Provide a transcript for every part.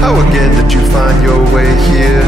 How again did you find your way here?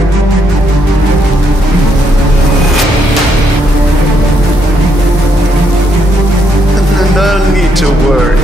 No need to worry.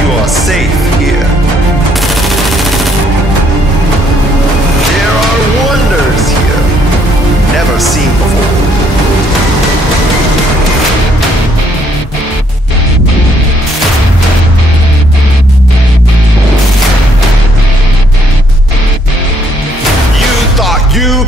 You are safe.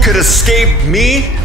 could escape me?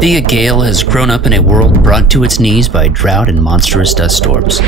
Thea Gale has grown up in a world brought to its knees by drought and monstrous dust storms.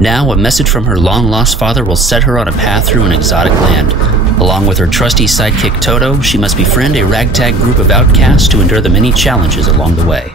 Now, a message from her long lost father will set her on a path through an exotic land. Along with her trusty sidekick Toto, she must befriend a ragtag group of outcasts to endure the many challenges along the way.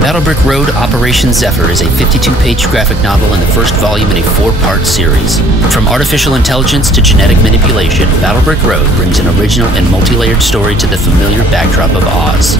Battle Brick Road Operation Zephyr is a 52 page graphic novel and the first volume in a four part series. From artificial intelligence to genetic manipulation, Battle Brick Road brings an original and multi layered story to the familiar backdrop of Oz.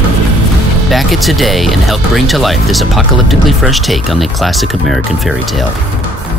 Back it today and help bring to life this apocalyptically fresh take on the classic American fairy tale.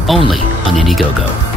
Only on Indiegogo.